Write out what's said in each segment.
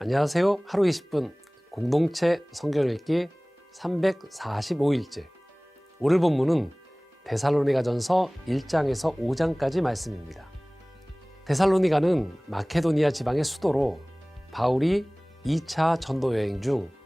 안녕하세요. 하루 20분 공동체 성경 읽기 345일째. 오늘 본문은 데살로니가 전서 1장에서 5장까지 말씀입니다. 데살로니가는 마케도니아 지방의 수도로 바울이 2차 전도 여행 중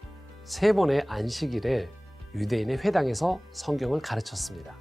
세 번의 안식일에 유대인의 회당에서 성경을 가르쳤습니다.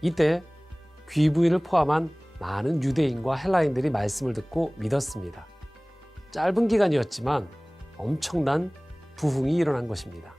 이때 귀부인을 포함한 많은 유대인과 헬라인들이 말씀을 듣고 믿었습니다. 짧은 기간이었지만 엄청난 부흥이 일어난 것입니다.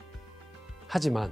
하지만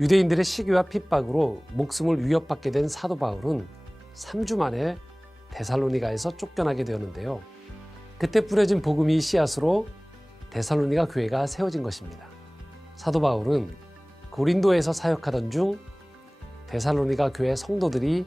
유대인들의 시기와 핍박으로 목숨을 위협받게 된 사도 바울은 3주 만에 데살로니가에서 쫓겨나게 되었는데요. 그때 뿌려진 복음이 씨앗으로 데살로니가 교회가 세워진 것입니다. 사도 바울은 고린도에서 사역하던 중 데살로니가 교회 성도들이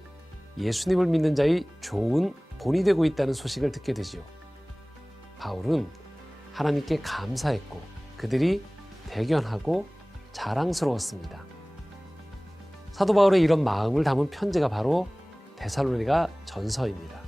예수님을 믿는 자의 좋은 본이 되고 있다는 소식을 듣게 되지요. 바울은 하나님께 감사했고 그들이 대견하고 자랑스러웠습니다. 사도 바울의 이런 마음을 담은 편지가 바로 데살로니가 전서입니다.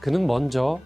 그는 먼저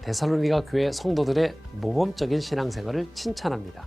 데살로니가 교회 성도들의 모범적인 신앙생활을 칭찬합니다.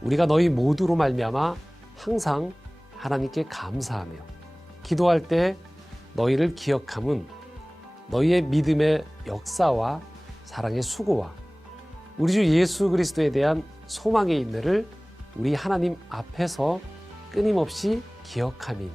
우리가 너희 모두로 말미암아 항상 하나님께 감사하며 기도할 때 너희를 기억함은 너희의 믿음의 역사와 사랑의 수고와 우리 주 예수 그리스도에 대한 소망의 인내를 우리 하나님 앞에서 끊임없이 기억함이니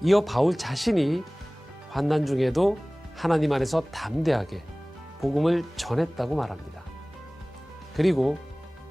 이어 바울 자신이 환난 중에도 하나님 안에서 담대하게 복음을 전했다고 말합니다. 그리고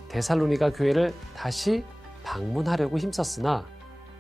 데살로니가 교회를 다시 방문하려고 힘썼으나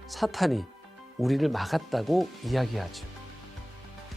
사탄이 우리를 막았다고 이야기하죠.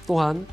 또한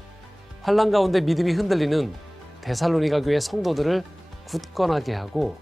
환란 가운데 믿음이 흔들리는 데살로니가 교회 성도들을 굳건하게 하고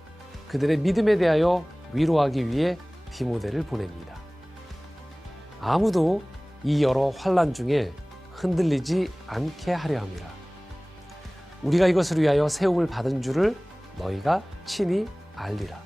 그들의 믿음에 대하여 위로하기 위해 디모데를 보냅니다. 아무도 이 여러 환란 중에 흔들리지 않게 하려 함이라. 우리가 이것을 위하여 세움을 받은 줄을 너희가 친히 알리라.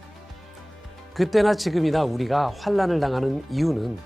그때나 지금이나 우리가 환란을 당하는 이유는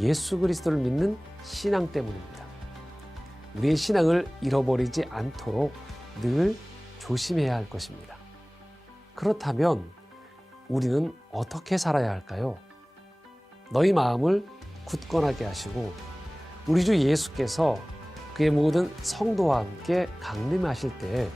예수 그리스도를 믿는 신앙 때문입니다. 우리의 신앙을 잃어버리지 않도록 늘 조심해야 할 것입니다. 그렇다면 우리는 어떻게 살아야 할까요? 너희 마음을 굳건하게 하시고 우리 주 예수께서 그의 모든 성도와 함께 강림하실 때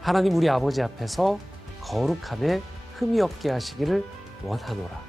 하나님 우리 아버지 앞에서 거룩함에 흠이 없게 하시기를 원하노라.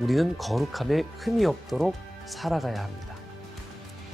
우리는 거룩함에 흠이 없도록 살아가야 합니다.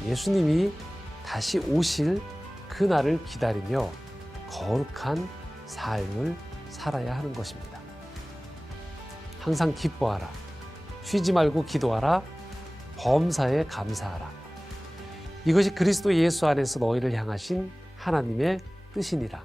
예수님이 다시 오실 그 날을 기다리며 거룩한 삶을 살아야 하는 것입니다. 항상 기뻐하라. 쉬지 말고 기도하라. 범사에 감사하라. 이것이 그리스도 예수 안에서 너희를 향하신 하나님의 뜻이니라.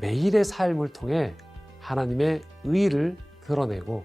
매일의 삶을 통해 하나님의 의를 드러내고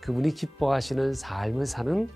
그분이 기뻐하시는 삶을 사는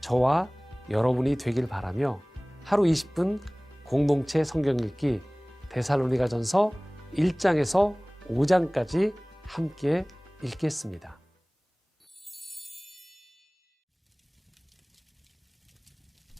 저와 여러분이 되길 바라며 하루 20분 공동체 성경 읽기 데살로니가 전서 1장에서 5장까지 함께 읽겠습니다.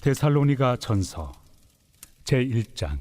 데살로니가 전서 제1장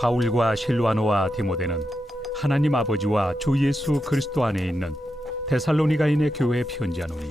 바울과 실와노와 디모데는 하나님 아버지와 주 예수 그리스도 안에 있는 데살로니가인의 교회에 편지하노니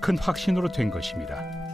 큰 확신으로 된 것임이라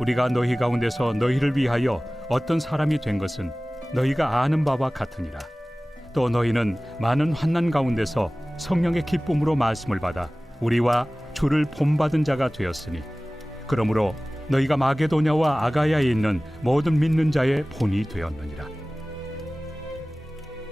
우리가 너희 가운데서 너희를 위하여 어떤 사람이 된 것은 너희가 아는 바와 같으니라. 또 너희는 많은 환난 가운데서 성령의 기쁨으로 말씀을 받아 우리와 주를 본받은 자가 되었으니 그러므로 너희가 마게도냐와 아가야에 있는 모든 믿는 자의 본이 되었느니라.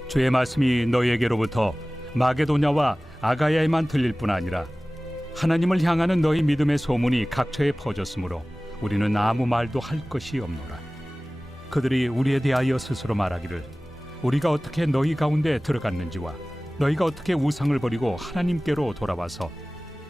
주의 말씀이 너희에게로부터 마게도냐와 아가야에만 들릴 뿐 아니라 하나님을 향하는 너희 믿음의 소문이 각처에 퍼졌으므로 우리는 아무 말도 할 것이 없노라. 그들이 우리에 대하여 스스로 말하기를 우리가 어떻게 너희 가운데 들어갔는지와 너희가 어떻게 우상을 버리고 하나님께로 돌아와서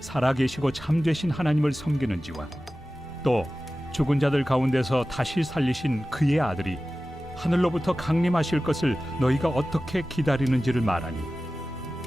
살아계시고 참되신 하나님을 섬기는지와 또 죽은 자들 가운데서 다시 살리신 그의 아들이 하늘로부터 강림하실 것을 너희가 어떻게 기다리는지를 말하니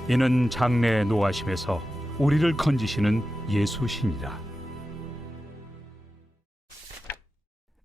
이는 장래의 노하심에서 우리를 건지시는 예수시니라.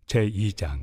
제 2장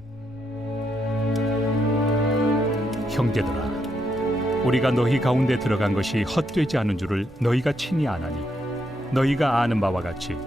형제들아 우리가 너희 가운데 들어간 것이 헛되지 않은 줄을 너희가 친히 아나니 너희가 아는 바와 같이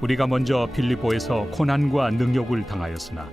우리가 먼저 빌립보에서 고난과 능욕을 당하였으나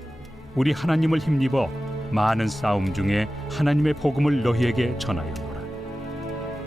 우리 하나님을 힘입어 많은 싸움 중에 하나님의 복음을 너희에게 전하였노라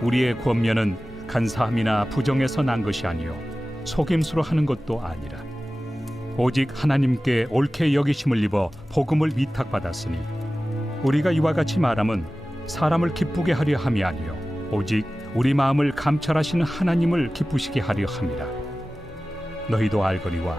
우리의 권면은 간사함이나 부정에서 난 것이 아니요 속임수로 하는 것도 아니라. 오직 하나님께 옳게 여기심을 입어 복음을 위탁받았으니 우리가 이와 같이 말함은 사람을 기쁘게 하려 함이 아니요 오직 우리 마음을 감찰하시는 하나님을 기쁘시게 하려 함이라. 너희도 알거니와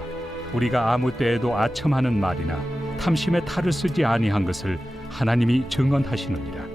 우리가 아무 때에도 아첨하는 말이나 탐심의 탈을 쓰지 아니한 것을 하나님이 증언하시느니라.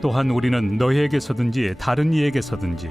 또한 우리는 너희에게서든지 다른 이에게서든지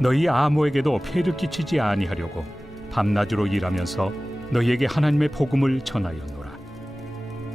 너희 아무에게도 폐를 끼치지 아니하려고 밤낮으로 일하면서 너희에게 하나님의 복음을 전하였노라.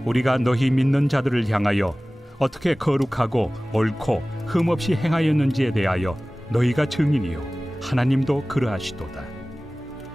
우리가 너희 믿는 자들을 향하여 어떻게 거룩하고 옳고 흠없이 행하였는지에 대하여 너희가 증인이요 하나님도 그러하시도다.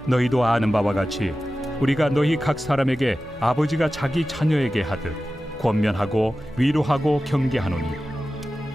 너희도 아는 바와 같이 우리가 너희 각 사람에게 아버지가 자기 자녀에게 하듯 권면하고 위로하고 경계하노니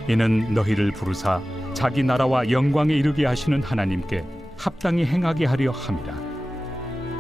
이는 너희를 부르사 자기 나라와 영광에 이르게 하시는 하나님께 합당히 행하게 하려 함이라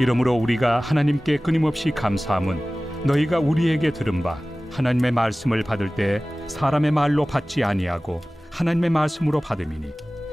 이러므로 우리가 하나님께 끊임없이 감사함은 너희가 우리에게 들은 바 하나님의 말씀을 받을 때 사람의 말로 받지 아니하고 하나님의 말씀으로 받음이니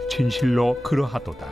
진실로 그러하도다.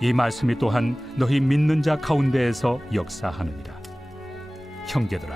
이 말씀이 또한 너희 믿는 자 가운데에서 역사하느니라. 형제들아,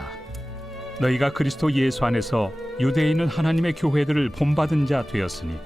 너희가 그리스도 예수 안에서 있는 하나님의 교회들을 본받은 자 되었으니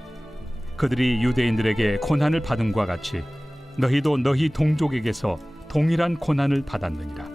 그들이 유대인들에게 고난을 받음과 같이 너희도 너희 동족에게서 동일한 고난을 받았느니라.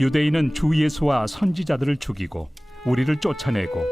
유대인은 주 예수와 선지자들을 죽이고 우리를 쫓아내고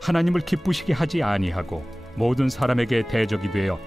하나님을 기쁘시게 하지 아니하고 모든 사람에게 대적이 되어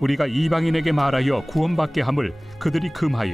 우리가 이방인에게 말하여 구원받게 함을 그들이 금하여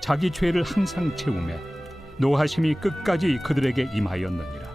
자기 죄를 항상 채우매 노하심이 끝까지 그들에게 임하였느니라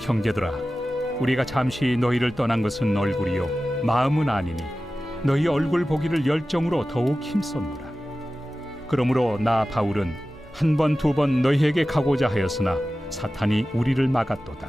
형제들아 우리가 잠시 너희를 떠난 것은 얼굴이요 마음은 아니니 너희 얼굴 보기를 열정으로 더욱 힘썼노라 그러므로 나 바울은 한 번두번 너희에게 가고자 하였으나 사탄이 우리를 막았도다.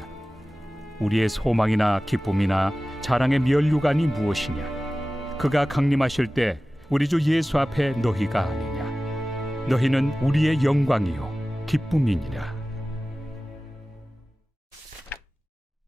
우리의 소망이나 기쁨이나 자랑의 면류관이 무엇이냐? 그가 강림하실 때 우리 주 예수 앞에 너희가 아니냐? 너희는 우리의 영광이요 기쁨이니라.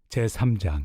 제 3장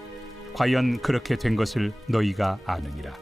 과연 그렇게 된 것을 너희가 아느니라.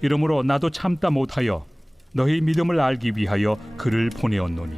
이러므로 나도 참다 못하여 너희 믿음을 알기 위하여 그를 보내었노니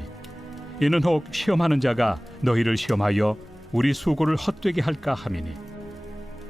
이는 혹 시험하는 자가 너희를 시험하여 우리 수고를 헛되게 할까 함이니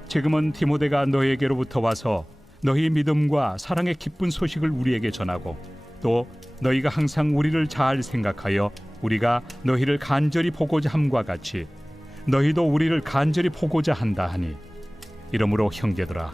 지금은 디모데가 너희에게로부터 와서 너희 믿음과 사랑의 기쁜 소식을 우리에게 전하고 또 너희가 항상 우리를 잘 생각하여 우리가 너희를 간절히 보고자 함과 같이 너희도 우리를 간절히 보고자 한다 하니 이러므로 형제들아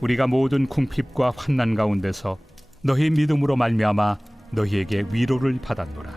우리가 모든 궁핍과 환난 가운데서 너희 믿음으로 말미암아 너희에게 위로를 받았노라.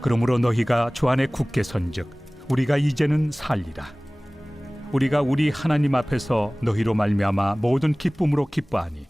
그러므로 너희가 주 안에 굳게 선즉 우리가 이제는 살리라. 우리가 우리 하나님 앞에서 너희로 말미암아 모든 기쁨으로 기뻐하니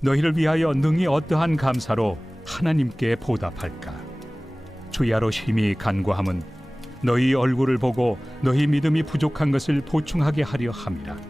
너희를 위하여 능히 어떠한 감사로 하나님께 보답할까? 주야로 심히 간구함은 너희 얼굴을 보고 너희 믿음이 부족한 것을 보충하게 하려 함이라.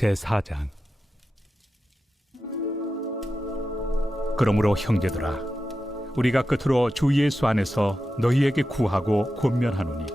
제 4장. 그러므로 형제들아 우리가 끝으로 주 예수 안에서 너희에게 구하고 권면하노니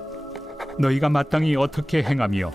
너희가 마땅히 어떻게 행하며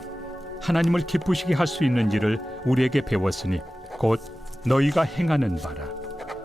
하나님을 기쁘시게 할 수 있는지를 우리에게 배웠으니 곧 너희가 행하는 바라.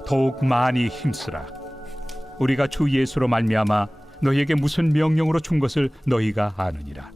더욱 많이 힘쓰라. 우리가 주 예수로 말미암아 너희에게 무슨 명령으로 준 것을 너희가 아느니라.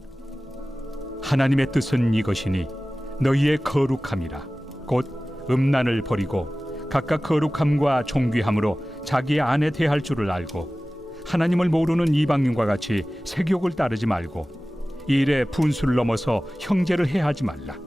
하나님의 뜻은 이것이니 너희의 거룩함이라. 곧 음란을 버리고 각각 거룩함과 존귀함으로 자기 안에 대할 줄을 알고 하나님을 모르는 이방인과 같이 세욕을 따르지 말고 이 일에 분수를 넘어서 형제를 해하지 말라.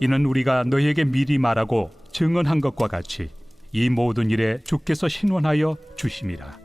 이는 우리가 너희에게 미리 말하고 증언한 것과 같이 이 모든 일에 주께서 신원하여 주심이라.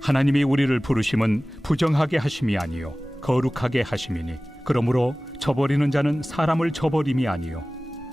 하나님이 우리를 부르심은 부정하게 하심이 아니요 거룩하게 하심이니 그러므로 저버리는 자는 사람을 저버림이 아니요.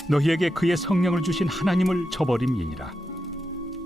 너희에게 그의 성령을 주신 하나님을 저버림이니라.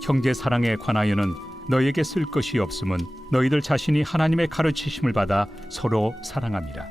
형제 사랑에 관하여는 너희에게 쓸 것이 없음은 너희들 자신이 하나님의 가르치심을 받아 서로 사랑함이라.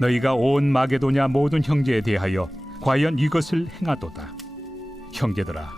너희가 온 마게도냐 모든 형제에 대하여 과연 이것을 행하도다. 형제들아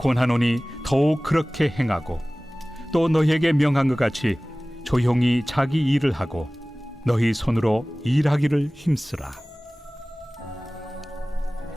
권하노니 더욱 그렇게 행하고 또 너희에게 명한 것 같이 조용히 자기 일을 하고 너희 손으로 일하기를 힘쓰라.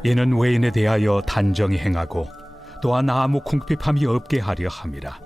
이는 외인에 대하여 단정히 행하고 또한 아무 궁핍함이 없게 하려 함이라.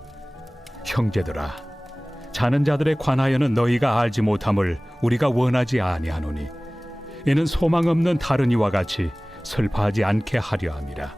형제들아, 자는 자들에 관하여는 너희가 알지 못함을 우리가 원하지 아니하노니 이는 소망 없는 다른 이와 같이 슬퍼하지 않게 하려 함이라.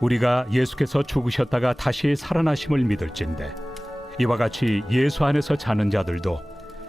우리가 예수께서 죽으셨다가 다시 살아나심을 믿을진데 이와 같이 예수 안에서 자는 자들도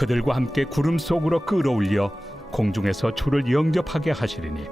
그들과 함께 구름 속으로 끌어올려 공중에서 주를 영접하게 하시리니.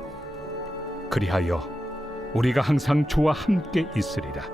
그리하여 우리가 항상 주와 함께 있으리라.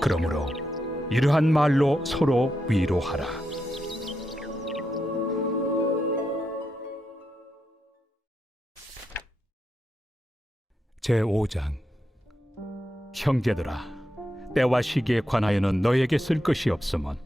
그러므로 이러한 말로 서로 위로하라. 제 5장. 형제들아 때와 시기에 관하여는 너에게 쓸 것이 없음은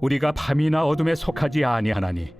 우리가 밤이나 어둠에 속하지 아니하나니.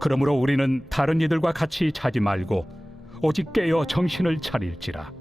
그러므로 우리는 다른 이들과 같이 자지 말고 오직 깨어 정신을 차릴지라.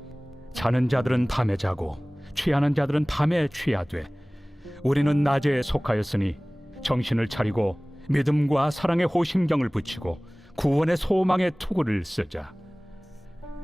자는 자들은 밤에 자고 취하는 자들은 밤에 취하되 우리는 낮에 속하였으니 정신을 차리고 믿음과 사랑의 호심경을 붙이고 구원의 소망의 투구를 쓰자.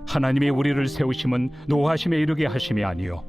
하나님이 우리를 세우심은 노하심에 이르게 하심이 아니요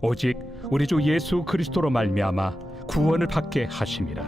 오직 우리 주 예수 그리스도로 말미암아 구원을 받게 하심이라.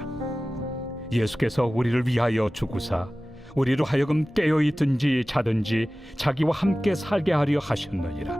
예수께서 우리를 위하여 죽으사 우리로 하여금 깨어 있든지 자든지 자기와 함께 살게 하려 하셨느니라.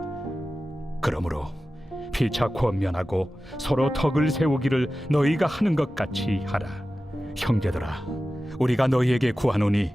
그러므로 피차 권면하고 서로 덕을 세우기를 너희가 하는 것 같이 하라. 형제들아 우리가 너희에게 구하노니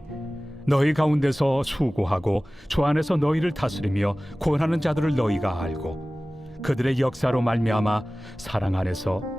너희 가운데서 수고하고 주 안에서 너희를 다스리며 구원하는 자들을 너희가 알고 그들의 역사로 말미암아 사랑 안에서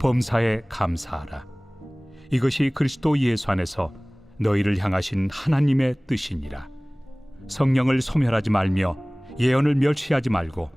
범사에 감사하라. 이것이 그리스도 예수 안에서 너희를 향하신 하나님의 뜻이니라. 성령을 소멸하지 말며 예언을 멸시하지 말고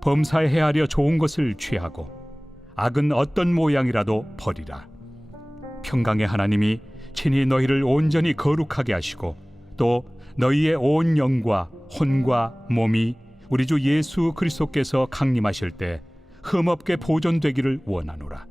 범사에 헤아려 좋은 것을 취하고 악은 어떤 모양이라도 버리라. 평강의 하나님이 친히 너희를 온전히 거룩하게 하시고 또 너희의 온 영과 혼과 몸이 우리 주 예수 그리스도께서 강림하실 때 흠없게 보존되기를 원하노라.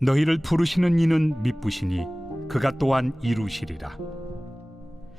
너희를 부르시는 이는 미쁘시니 그가 또한 이루시리라.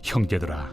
형제들아,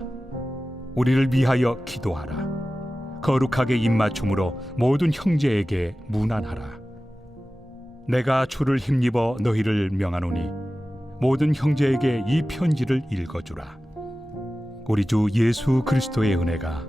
우리를 위하여 기도하라. 거룩하게 입맞춤으로 모든 형제에게 무난하라. 내가 주를 힘입어 너희를 명하노니 모든 형제에게 이 편지를 읽어주라. 우리 주 예수 그리스도의 은혜가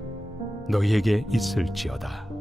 너희에게 있을지어다.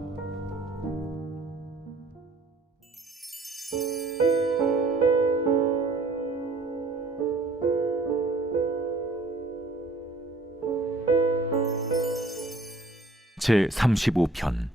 제 35편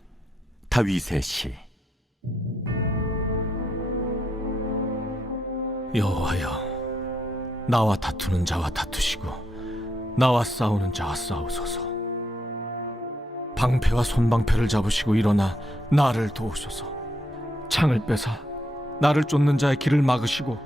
다윗의 시. 여호와여 나와 다투는 자와 다투시고 나와 싸우는 자와 싸우소서. 방패와 손방패를 잡으시고 일어나 나를 도우소서. 창을 빼사 나를 쫓는 자의 길을 막으시고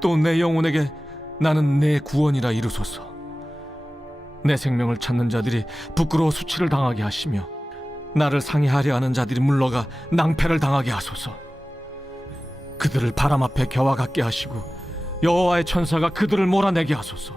또 내 영혼에게 나는 내 구원이라 이루소서 내 생명을 찾는 자들이 부끄러워 수치를 당하게 하시며 나를 상해하려 하는 자들이 물러가 낭패를 당하게 하소서 그들을 바람 앞에 겨와 같게 하시고 여호와의 천사가 그들을 몰아내게 하소서.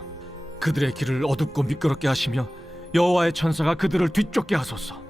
그들의 길을 어둡고 미끄럽게 하시며 여호와의 천사가 그들을 뒤쫓게 하소서.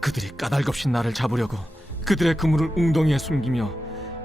그들이 까닭없이 나를 잡으려고 그들의 그물을 웅덩이에 숨기며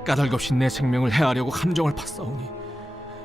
까닭없이 내 생명을 해하려고 함정을 팠사오니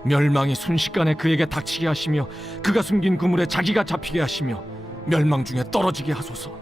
멸망이 순식간에 그에게 닥치게 하시며 그가 숨긴 그물에 자기가 잡히게 하시며 멸망 중에 떨어지게 하소서.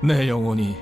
내 영혼이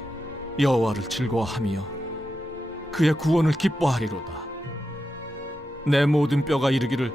여호와를 즐거워하며 그의 구원을 기뻐하리로다. 내 모든 뼈가 이르기를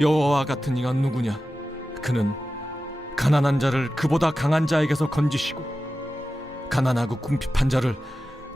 여호와와 같은 이가 누구냐? 그는 가난한 자를 그보다 강한 자에게서 건지시고 가난하고 궁핍한 자를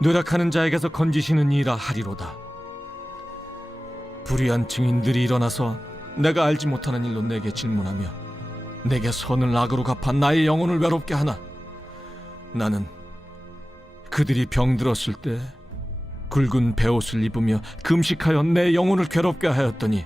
노력하는 자에게서 건지시는 이라 하리로다. 불의한 증인들이 일어나서 내가 알지 못하는 일로 내게 질문하며 내게 선을 악으로 갚아 나의 영혼을 외롭게 하나 나는 그들이 병들었을 때 굵은 베옷을 입으며 금식하여 내 영혼을 괴롭게 하였더니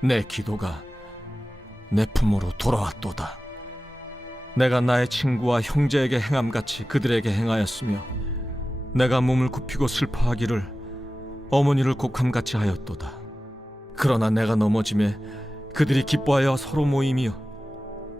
내 기도가 내 품으로 돌아왔도다. 내가 나의 친구와 형제에게 행함같이 그들에게 행하였으며 내가 몸을 굽히고 슬퍼하기를 어머니를 곡함같이 하였도다. 그러나 내가 넘어짐에 그들이 기뻐하여 서로 모이며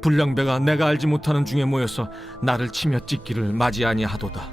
불량배가 내가 알지 못하는 중에 모여서 나를 치며 찢기를 맞이 아니하도다.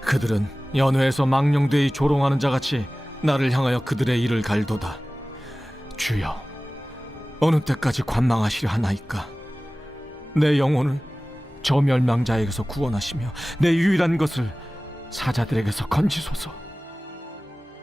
그들은 연회에서 망령되이 조롱하는 자같이 나를 향하여 그들의 일을 갈도다. 주여, 어느 때까지 관망하시려 하나이까? 내 영혼을 저 멸망자에게서 구원하시며 내 유일한 것을 사자들에게서 건지소서.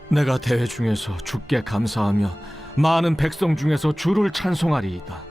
내가 대회 중에서 주께 감사하며 많은 백성 중에서 주를 찬송하리이다.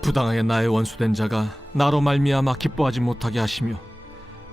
부당하게 나의 원수된 자가 나로 말미암아 기뻐하지 못하게 하시며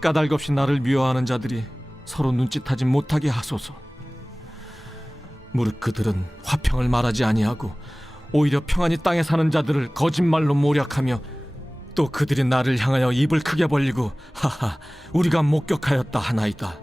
까닭없이 나를 미워하는 자들이 서로 눈짓하지 못하게 하소서. 무릇 그들은 화평을 말하지 아니하고 오히려 평안히 땅에 사는 자들을 거짓말로 모략하며 또 그들이 나를 향하여 입을 크게 벌리고 하하 우리가 목격하였다 하나이다.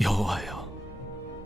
여호와여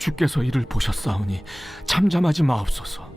주께서 이를 보셨사오니 잠잠하지 마옵소서.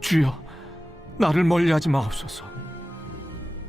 주여 나를 멀리하지 마옵소서.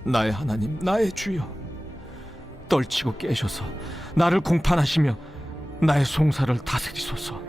나의 하나님, 나의 주여, 떨치고 깨셔서 나를 공판하시며 나의 송사를 다스리소서.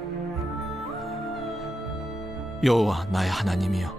여호와 나의 하나님이여,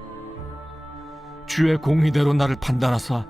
주의 공의대로 나를 판단하사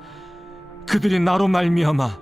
그들이 나로 말미암아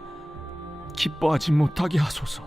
기뻐하지 못하게 하소서.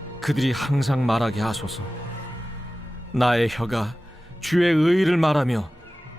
그들이 항상 말하게 하소서. 나의 혀가 주의 의를 말하며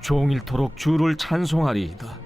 종일토록 주를 찬송하리이다.